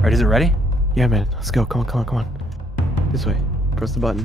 All right, is it ready? Yeah, man. Let's go. Come on, come on, come on. This way. Press the button.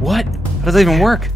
What? How does that even work?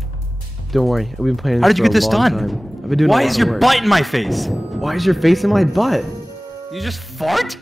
Don't worry. We've been playing. How did you for get this done? time. I've been doing. a Why lot is of your work. butt in my face? Why is your face in my butt? You just fart?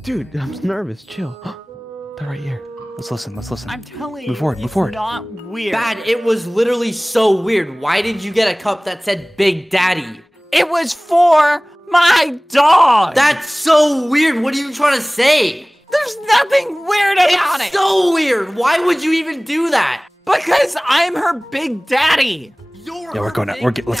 Dude, I'm nervous. Chill. They're right here. Let's listen. Let's listen. I'm telling Move you, forward, move it's forward. not weird. Dad, it was literally so weird. Why did you get a cup that said Big Daddy? It was for my dog. That's so weird. What are you trying to say? There's nothing weird about It's it. so weird. Why would you even do that? because I'm her big daddy. You're Yeah, we're going. Out. We're get, let's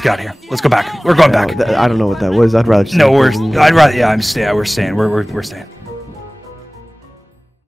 get out of here. Let's go back. We're going No, back. I don't know what that was. I'd rather. just No, we're. I'd rather. Yeah, I'm staying. We're staying. We're we're, we're staying.